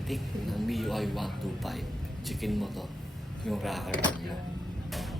nalagitik ng MIUI 125. Chicken mo to. Yung rocker arm mo.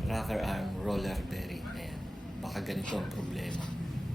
Rocker arm roller bearing. Ayan. Baka ganito ang problema.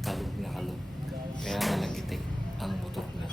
Kalog na kalog. Kaya nalagitik ang motor mo.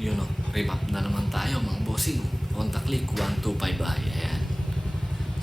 Yun o, remap na naman tayo mga bossing. Honda Click 125i. Ayan.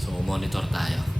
So, monitor tayo.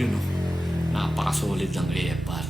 Yun o, napakasolid ng AFR.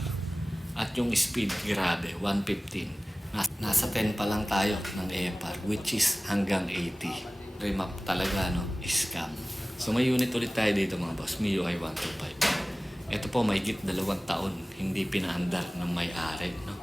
At yung speed, grabe, 115. Nas- Nasa 10 pa lang tayo ng AFR, which is hanggang 80. Remap talaga, no? Scam. So may unit ulit tayo dito mga boss, MIUI 125. Ito po, mahigit dalawang taon, hindi pinaandar ng may-ari, no?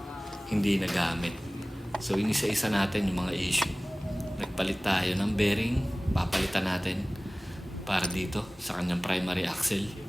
Hindi nagamit. So inisa-isa natin yung mga issue. Nagpalit tayo ng bearing, papalitan natin para dito sa kanyang primary axle.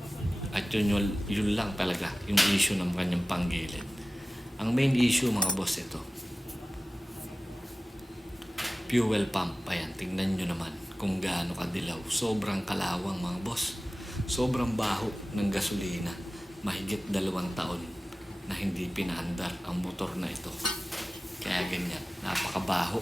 At yun, yun, yun lang talaga yung issue ng kanyang panggilid. Ang main issue mga boss ito. Fuel pump. Ayan, tingnan nyo naman kung gaano kadilaw. Sobrang kalawang mga boss. Sobrang baho ng gasolina. Mahigit dalawang taon na hindi pinaandar ang motor na ito. Kaya ganyan, napakabaho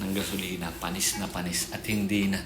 ng gasolina, panis na panis at hindi na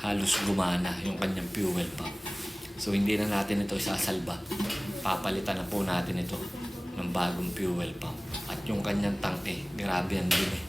halos gumana yung kanyang fuel pump. So hindi na natin ito isasalba. Papalitan na po natin ito ng bagong fuel pump. At yung kanyang tangke, grabe ang dumi.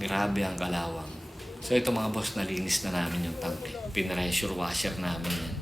Grabe ang kalawang. So ito mga boss, nalinis na namin yung tangke. Pinressure washer namin yan.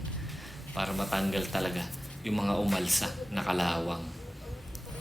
Para matanggal talaga yung mga umalsa na kalawang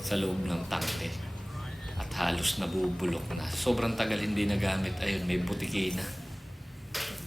sa loob ng tangke. At halos nabubulok na. Sobrang tagal hindi nagamit. Ayun, may butiki na.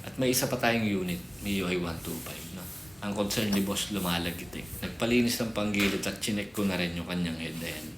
At may isa pa tayong unit, MIUI 125. No? Ang concern ni boss, lumalagitik. Nagpalinis ng panggilid at chinek ko na rin yung kanyang head end.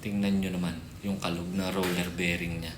Tingnan nyo naman yung kalog na roller bearing niya.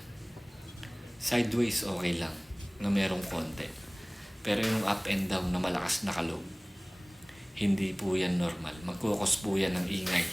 Sideways okay lang na merong konti. Pero yung up and down na malakas na kalog, hindi po yan normal. Magkukos po yan ng ingay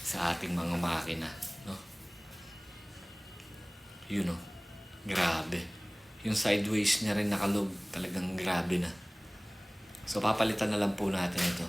sa ating mga makina. No? Yun o. Grabe. Yung sideways niya rin nakalog. Talagang grabe na. So papalitan na lang po natin ito.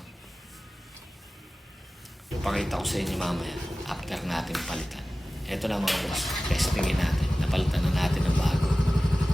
Pakita ko sa inyo mamaya after natin palitan. Ito na mga boss. Testingin natin. Napalitan na natin ng bago.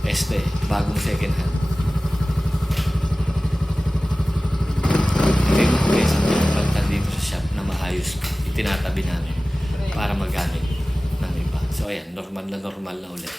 Este, bagong second hand. Palitan dito sa shop na maayos. Itinatabi namin para magamit ng iba. So ayan, normal na normal na ulit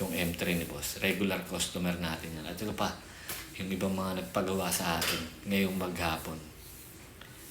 yung M3 ni boss. Regular customer natin yan. At ito pa, yung ibang mga nagpagawa sa atin ngayong maghapon.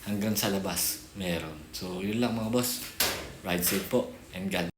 Hanggang sa labas, meron. So, yun lang mga boss. Ride safe po and God